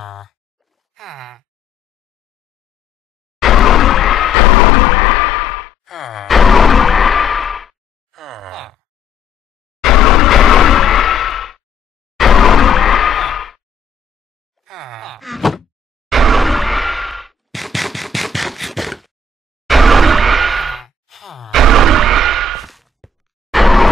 なぁ。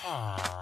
Huh.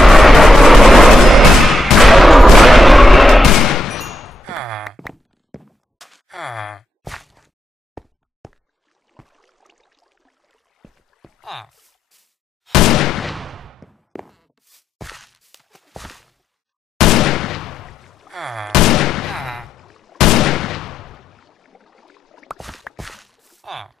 해.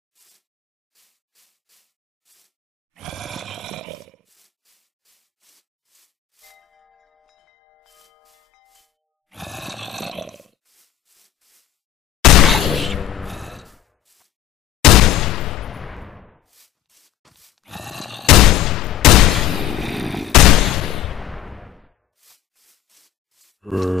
Uh.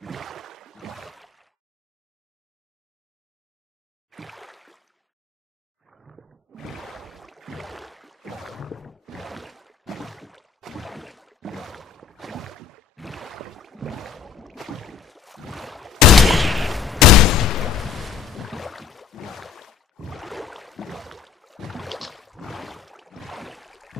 you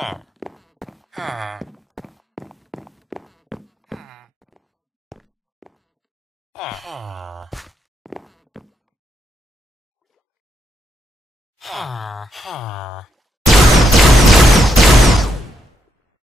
Huh.